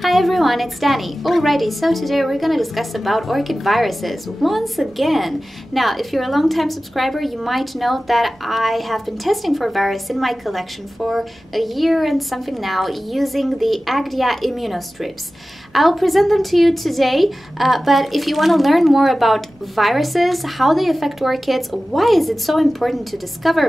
Hi everyone, it's Danny. Alrighty, so today we're to discuss about orchid viruses once again. Now, if you're a long-time subscriber, you might know that I have been testing for virus in my collection for a year and something now using the Agdia immunostrips. I'll present them to you today, uh, but if you want to learn more about viruses, how they affect orchids, why is it so important to discover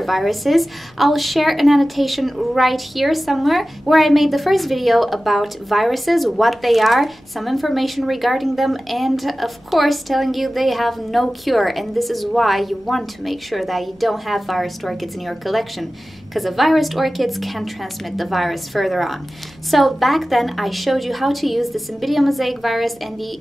viruses, I'll share an annotation right here somewhere where I made the first video about viruses, what they are, some information regarding them, and of course telling you they have no cure, and this is why you want to make sure that you don't have virus orchids in your collection, because the virus orchids can transmit the virus further on. So back then I showed you how to use this Cymbidium mosaic virus and the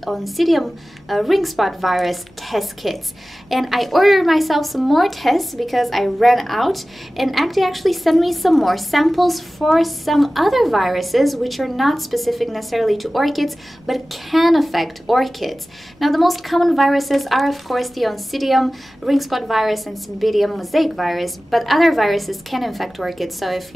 Oncidium uh, ring spot virus test kits. And I ordered myself some more tests because I ran out and Agdia actually sent me some more samples for some other viruses which are not specific necessarily to orchids but can affect orchids. Now the most common viruses are of course the Oncidium ring spot virus and Cymbidium mosaic virus but other viruses can infect orchids so if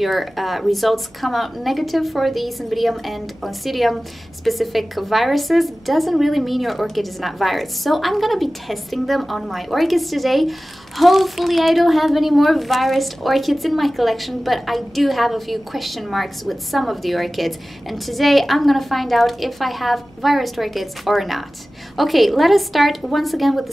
your uh, results come out negative for the Cymbidium and Oncidium specific specific viruses doesn't really mean your orchid is not virus. So I'm gonna be testing them on my orchids today. Hopefully I don't have any more virus orchids in my collection, but I do have a few question marks with some of the orchids. And today I'm gonna find out if I have virus orchids or not. Okay, let us start once again with the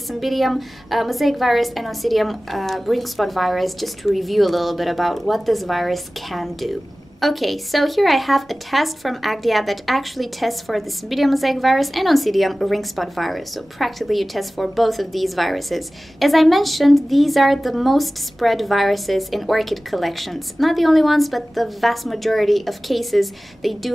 Cymbidium uh, mosaic virus and Oncidium uh, ring spot virus, just to review a little bit about what this virus can do. Okay, so here I have a test from Agdia that actually tests for the Cymbidium mosaic virus and Oncidium ring spot virus. So practically you test for both of these viruses. As I mentioned, these are the most spread viruses in orchid collections. Not the only ones, but the vast majority of cases, they do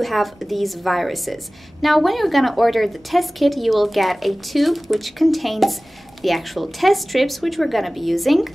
have these viruses. Now, when you're gonna order the test kit, you will get a tube which contains the actual test strips, which we're going to be using.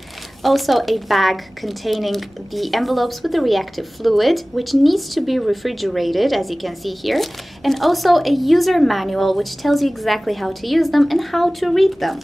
Also a bag containing the envelopes with the reactive fluid, which needs to be refrigerated, as you can see here. And also a user manual, which tells you exactly how to use them and how to read them.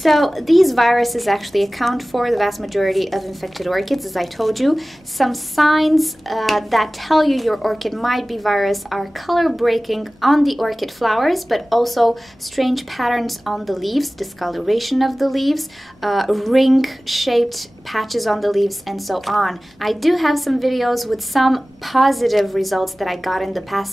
So these viruses actually account for the vast majority of infected orchids, as I told you. Some signs uh, that tell you your orchid might be virus are color breaking on the orchid flowers, but also strange patterns on the leaves, discoloration of the leaves, uh, ring-shaped patches on the leaves, and so on. I do have some videos with some positive results that I got in the past,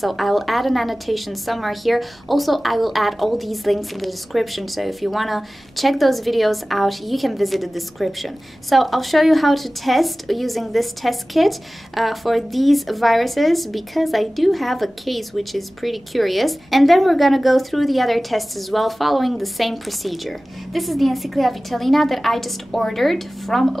so I will add an annotation somewhere here. Also, I will add all these links in the description, so if you want to check those videos out, you can visit the description. So I'll show you how to test using this test kit uh, for these viruses because I do have a case which is pretty curious. And then we're to go through the other tests as well following the same procedure. This is the Encyclia vitellina that I just ordered from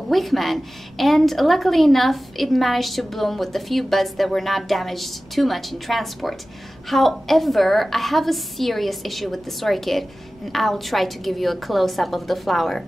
Wichmann. And luckily enough, it managed to bloom with a few buds that were not damaged too much in transport. However, I have a serious issue with this orchid and I'll try to give you a close-up of the flower.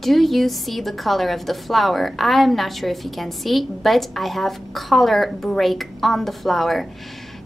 Do you see the color of the flower? I'm not sure if you can see, but I have color break on the flower.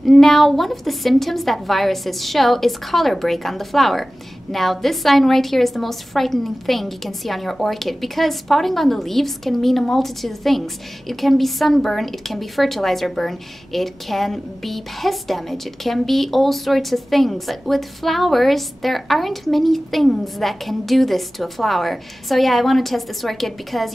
Now, one of the symptoms that viruses show is color break on the flower. Now, this sign right here is the most frightening thing you can see on your orchid because spotting on the leaves can mean a multitude of things. It can be sunburn, it can be fertilizer burn, it can be pest damage, it can be all sorts of things. But with flowers, there aren't many things that can do this to a flower. So yeah, I want to test this orchid because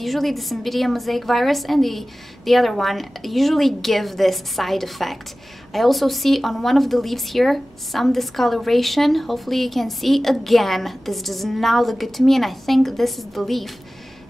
usually the Cymbidium mosaic virus and the, the other one usually give this side effect. I also see on one of the leaves here some discoloration. Hopefully you can see. Again, this does not look good to me and I think this is the leaf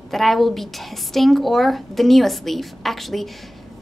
that I will be testing or the newest leaf. Actually,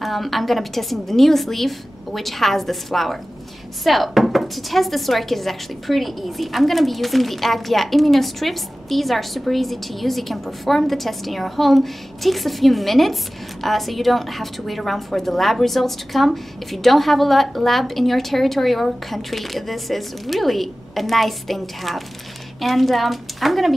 um, I'm going to be testing the newest leaf which has this flower. So, to test this orchid is actually pretty easy. I'm going to be using the Agdia Immunostrips. These are super easy to use. You can perform the test in your home. It takes a few minutes, uh, so you don't have to wait around for the lab results to come. If you don't have a lab in your territory or country, this is really a nice thing to have. And um, I'm to be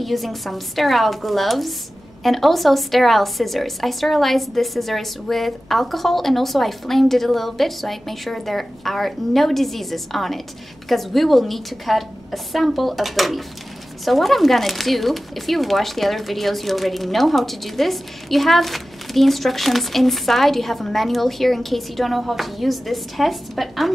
using some sterile gloves and also sterile scissors. I sterilized the scissors with alcohol and also I flamed it a little bit so I make sure there are no diseases on it because we will need to cut a sample of the leaf. So what I'm gonna do, if you've watched the other videos you already know how to do this, you have the instructions inside. You have a manual here in case you don't know how to use this test, but I'm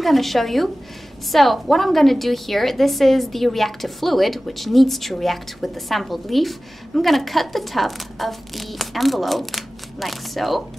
gonna show you. So what I'm gonna do here, this is the reactive fluid, which needs to react with the sampled leaf. I'm gonna cut the top of the envelope like so.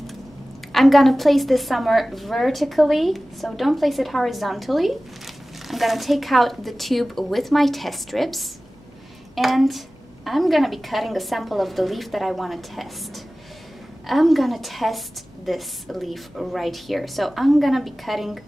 I'm gonna place this somewhere vertically, so don't place it horizontally. I'm gonna take out the tube with my test strips and I'm gonna be cutting a sample of the leaf that I wanna test. I'm gonna test this leaf right here. So I'm gonna be cutting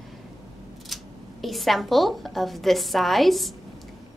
a sample of this size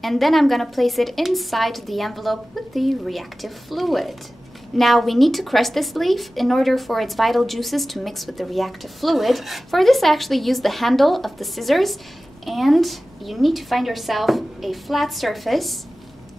and then I'm gonna place it inside the envelope with the reactive fluid. Now we need to crush this leaf in order for its vital juices to mix with the reactive fluid. For this I actually use the handle of the scissors and you need to find yourself a flat surface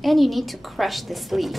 and you need to crush this leaf.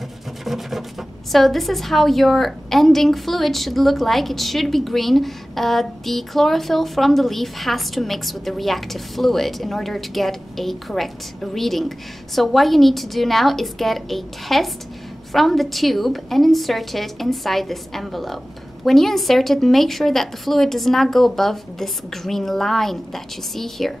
So this is how your ending fluid should look like. It should be green. Uh, the chlorophyll from the leaf has to mix with the reactive fluid in order to get a correct reading. So what you need to do now is get a test from the tube and insert it inside this envelope. When you insert it, make sure that the fluid does not go above this green line that you see here.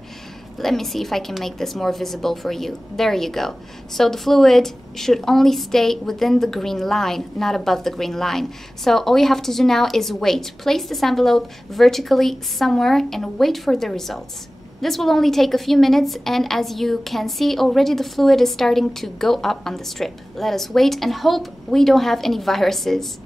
Let me see if I can make this more visible for you. There you go. So the fluid should only stay within the green line, not above the green line. So all you have to do now is wait. Place this envelope vertically somewhere and wait for the results. This will only take a few minutes and as you can see already the fluid is starting to go up on the strip. Let us wait and hope we don't have any viruses.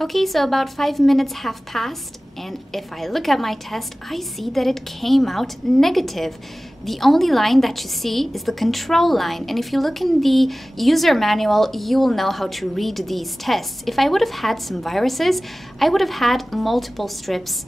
Okay, so about five minutes have passed and if I look at my test, I see that it came out negative. The only line that you see is the control line. And if you look in the user manual, you will know how to read these tests. If I would have had some viruses, I would have had multiple strips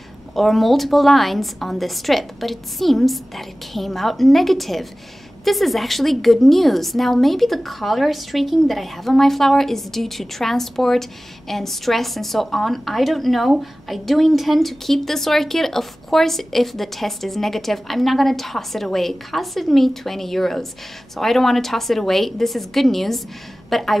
or multiple lines on this strip, but it seems that it came out negative. This is actually good news. Now, maybe the color streaking that I have on my flower is due to transport and stress and so on. I don't know. I do intend to keep this orchid. Of course, if the test is negative, I'm not going to toss it away. It costed me 20 euros, so I don't want to toss it away. This is good news, but I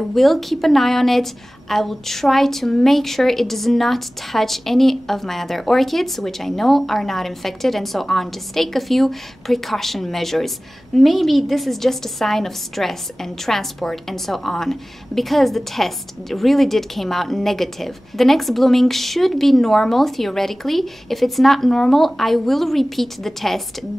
will keep an eye on it. I will try to make sure it does not touch any of my other orchids, which I know are not infected and so on. Just take a few precaution measures. Maybe this is just a sign of stress and transport and so on, because the test really did came out negative. The next blooming should be normal theoretically. If it's not normal, I will repeat the test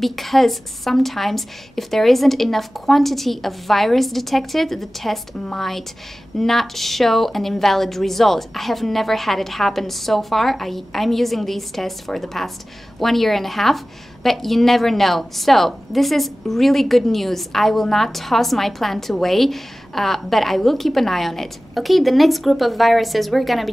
because sometimes if there isn't enough quantity of virus detected, the test might not show an invalid result. I have never had it happen so far. I, I'm using these tests for the past one year and a half, but you never know. So, this is really good news. I will not toss my plant away uh, but I will keep an eye on it. Okay, the next group of viruses we're going to be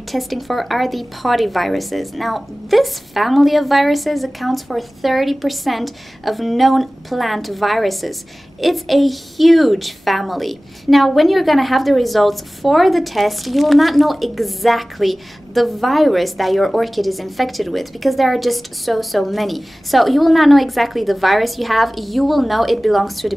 testing for are the potyviruses. Now, this family of viruses accounts for 30% of known plant viruses. It's a huge family. Now, when you're going to have the results for the test, you will not know exactly the virus that your orchid is infected with because there are just so, so many. So you will not know exactly the virus you have. You will know it belongs to the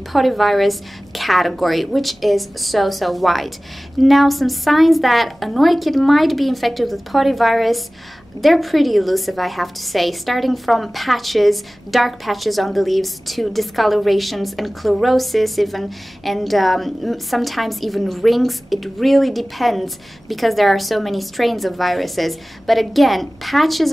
potyvirus category, which is so, so wide. Now, some signs that an orchid might be infected with potyvirus they're pretty elusive, I have to say, starting from patches, dark patches on the leaves, to discolorations and chlorosis, even, and um, sometimes even rings. It really depends because there are so many strains of viruses. But again, patches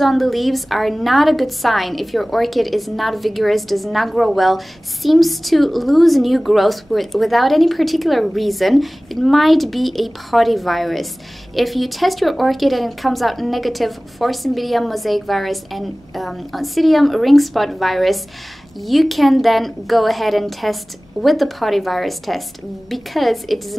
on the leaves are not a good sign if your orchid is not vigorous, does not grow well, seems to lose new growth without any particular reason. It might be a potyvirus. If you test your orchid and it comes out negative for Cymbidium mosaic virus and um, Oncidium ring spot virus, you can then go ahead and test with the potyvirus test because it does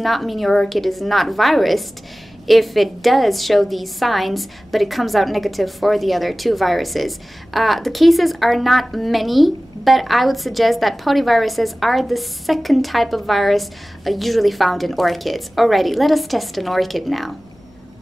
not mean your orchid is not virused if it does show these signs, but it comes out negative for the other two viruses. Uh, the cases are not many, but I would suggest that potyviruses are the second type of virus uh, usually found in orchids. Alrighty, let us test an orchid now.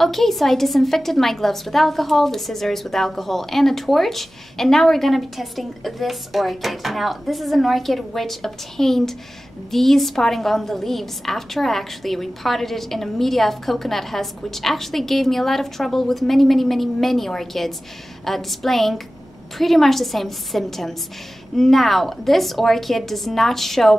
Okay, so I disinfected my gloves with alcohol, the scissors with alcohol, and a torch. And now we're gonna be testing this orchid. Now, this is an orchid which obtained these spotting on the leaves after I actually repotted it in a media of coconut husk, which actually gave me a lot of trouble with many, many, many, many orchids uh, displaying pretty much the same symptoms. Now, this orchid does not show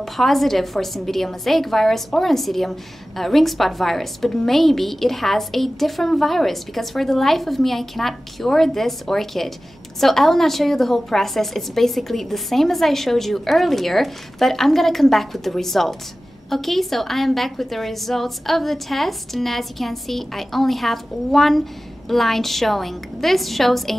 positive for Cymbidium mosaic virus or Oncidium uh, ring spot virus, but maybe it has a different virus because for the life of me, I cannot cure this orchid. So I will not show you the whole process. It's basically the same as I showed you earlier, but I'm gonna come back with the result. Okay, so I am back with the results of the test, and as you can see, I only have one line showing. This shows a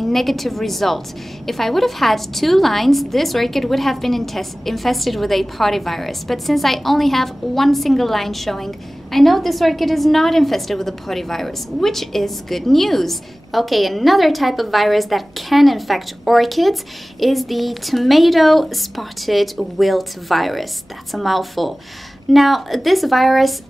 negative result. If I would have had two lines, this orchid would have been infested with a virus. But since I only have one single line showing, I know this orchid is not infested with a virus, which is good news. Okay, another type of virus that can infect orchids is the tomato spotted wilt virus. That's a mouthful. Now, this virus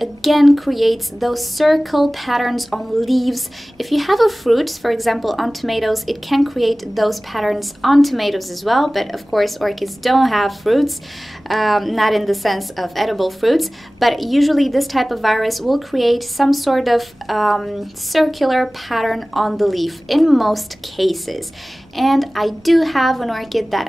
again creates those circle patterns on leaves. If you have a fruit, for example, on tomatoes, it can create those patterns on tomatoes as well. But of course, orchids don't have fruits, um, not in the sense of edible fruits. But usually, this type of virus will create some sort of um, circular pattern on the leaf in most cases and I do have an orchid that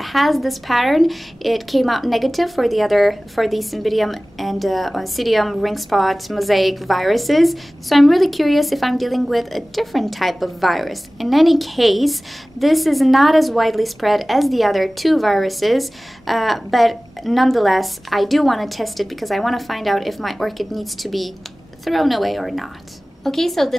has this pattern. It came out negative for the other, for the Cymbidium and uh, Oncidium ring spot mosaic viruses. So I'm really curious if I'm dealing with a different type of virus. In any case, this is not as widely spread as the other two viruses, uh, but nonetheless, I do want to test it because I want to find out if my orchid needs to be thrown away or not. Okay, so the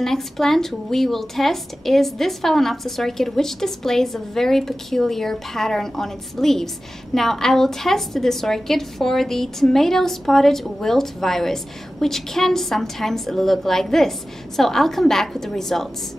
next plant we will test is this Phalaenopsis orchid, which displays a very peculiar pattern on its leaves. Now, I will test this orchid for the tomato spotted wilt virus, which can sometimes look like this. So I'll come back with the results.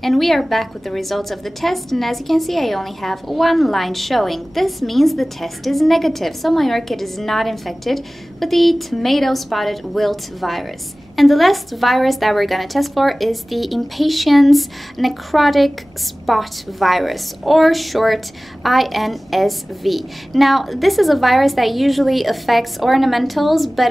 And we are back with the results of the test, and as you can see, I only have one line showing. This means the test is negative, so my orchid is not infected with the tomato spotted wilt virus. And the last virus that we're going to test for is the impatiens necrotic spot virus, or short INSV. Now, this is a virus that usually affects ornamentals, but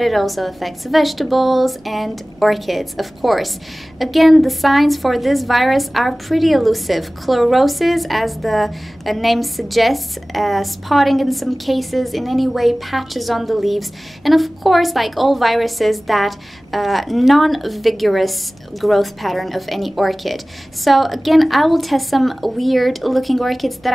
it also affects vegetables and orchids, of course. Again, the signs for this virus are pretty elusive. Chlorosis, as the uh, name suggests, uh, spotting in some cases, in any way, patches on the leaves, and of course, like all viruses, that uh, non-vigorous growth pattern of any orchid. So again, I will test some weird looking orchids that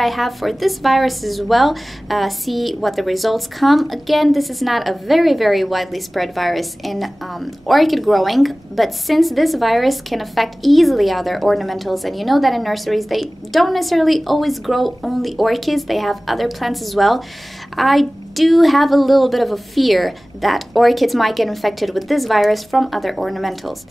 I have for this virus as well, uh, see what the results come. Again, this is not a very, very widely spread virus in um, orchid growing, but since this virus can affect easily other ornamentals, and you know that in nurseries they don't necessarily always grow only orchids, they have other plants as well, I do have a little bit of a fear that orchids might get infected with this virus from other ornamentals.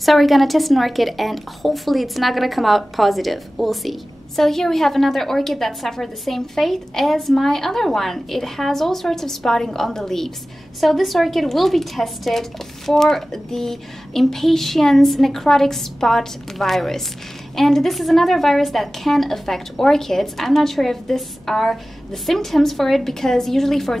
So we're gonna test an orchid and hopefully it's not gonna come out positive. We'll see. So here we have another orchid that suffered the same fate as my other one. It has all sorts of spotting on the leaves. So this orchid will be tested for the impatiens necrotic spot virus. And this is another virus that can affect orchids. I'm not sure if this are the symptoms for it because usually for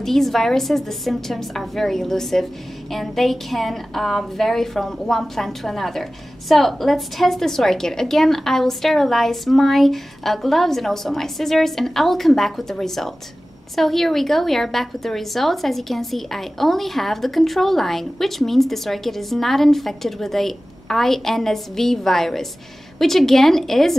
these viruses the symptoms are very elusive and they can um, vary from one plant to another. So let's test this orchid. Again, I will sterilize my uh, gloves and also my scissors and I will come back with the result. So here we go, we are back with the results. As you can see, I only have the control line, which means this orchid is not infected with a INSV virus which again is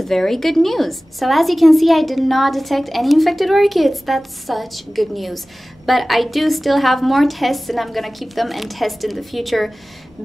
very good news. So as you can see, I did not detect any infected orchids. That's such good news. But I do still have more tests and I'm gonna keep them and test in the future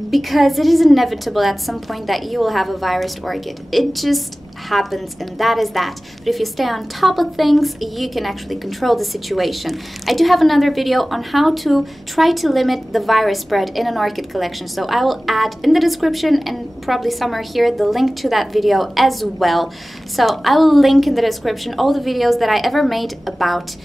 because it is inevitable at some point that you will have a virus orchid. It just happens and that is that. But if you stay on top of things, you can actually control the situation. I do have another video on how to try to limit the virus spread in an orchid collection. So I will add in the description and probably somewhere here the link to that video as well. So I will link in the description all the videos that I ever made about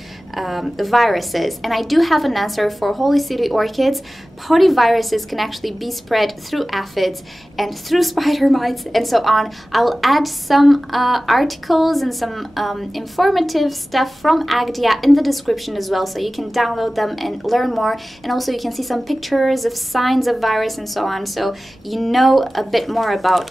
um, viruses. And I do have an answer for Holy City orchids. Potyviruses can actually be spread through aphids and through spider mites and so on. I will add some uh, articles and some um, informative stuff from Agdia in the description as well so you can download them and learn more. And also you can see some pictures of signs of virus and so on so you know a bit more about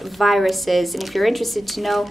viruses. And if you're interested to know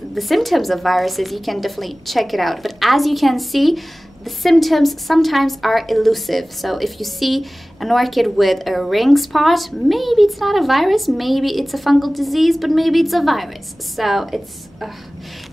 the symptoms of viruses, you can definitely check it out. But as you can see, the symptoms sometimes are elusive. So if you see an orchid with a ring spot, maybe it's not a virus, maybe it's a fungal disease, but maybe it's a virus. So it's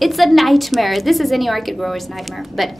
it's a nightmare. This is any orchid grower's nightmare. But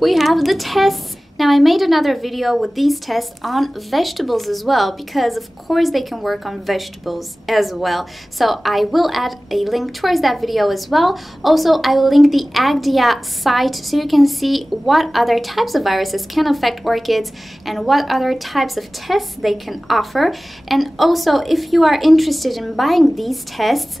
we have the tests now I made another video with these tests on vegetables as well because of course they can work on vegetables as well. So I will add a link towards that video as well. Also I will link the Agdia site so you can see what other types of viruses can affect orchids and what other types of tests they can offer. And also if you are interested in buying these tests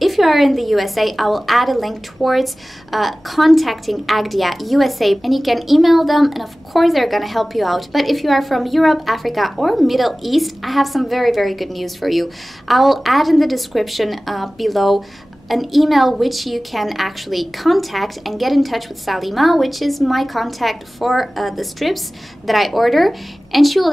if you are in the USA, I will add a link towards uh, contacting Agdia USA and you can email them and of course they're going to help you out. But if you are from Europe, Africa or Middle East, I have some very, very good news for you. I will add in the description uh, below an email which you can actually contact and get in touch with Salima, which is my contact for uh, the strips that I order, and she will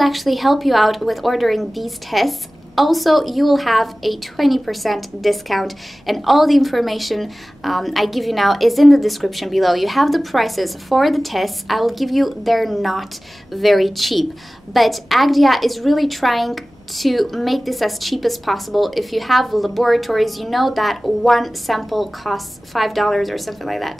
actually help you out with ordering these tests also, you will have a 20% discount and all the information um, I give you now is in the description below. You have the prices for the tests. I will give you, they're not very cheap. But Agdia is really trying to make this as cheap as possible. If you have laboratories, you know that one sample costs $5 or something like that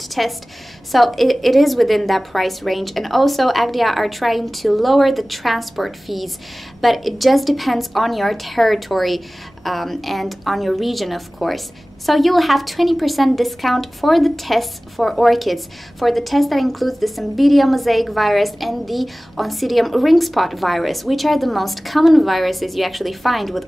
to test. So it, it is within that price range. And also Agdia are trying to lower the transport fees, but it just depends on your territory um, and on your region, of course. So you will have 20% discount for the tests for orchids, for the test that includes the Cymbidium mosaic virus and the Oncidium ring spot virus, which are the most common viruses you actually find with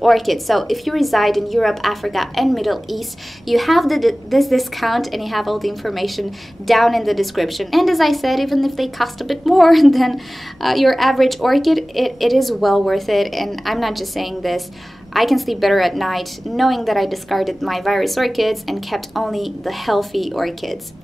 orchids. So if you reside in Europe, Africa, and Middle East, you have the, this discount and you have all the information down in the description. And as I said, even if they cost a bit more than uh, your average orchid, it, it is well worth it. And I'm not just saying this. I can sleep better at night knowing that I discarded my virus orchids and kept only the healthy orchids.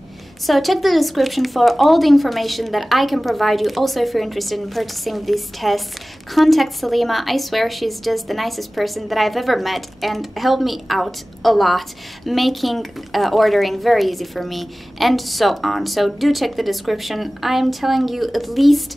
So check the description for all the information that I can provide you. Also, if you're interested in purchasing these tests, contact Salima. I swear she's just the nicest person that I've ever met and helped me out a lot, making uh, ordering very easy for me and so on. So do check the description. I'm telling you at least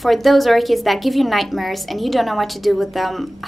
for those orchids that give you nightmares and you don't know what to do with them,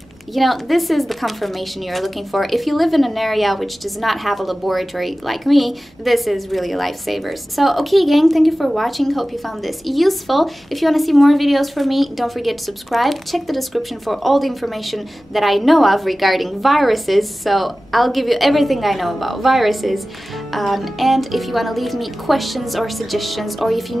you know, this is the confirmation you're looking for. If you live in an area which does not have a laboratory like me, this is really a lifesaver. So, okay gang, thank you for watching. Hope you found this useful. If you want to see more videos from me, don't forget to subscribe. Check the description for all the information that I know of regarding viruses. So, I'll give you everything I know about viruses. Um, and if you want to leave me questions or suggestions, or if you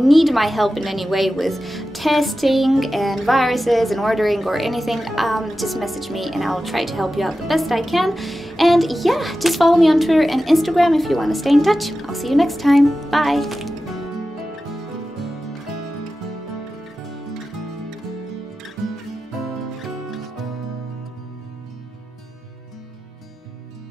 need my help in any way with testing and viruses and ordering or anything, um, just message and I'll try to help you out the best I can. And yeah, just follow me on Twitter and Instagram if you want to stay in touch. I'll see you next time. Bye.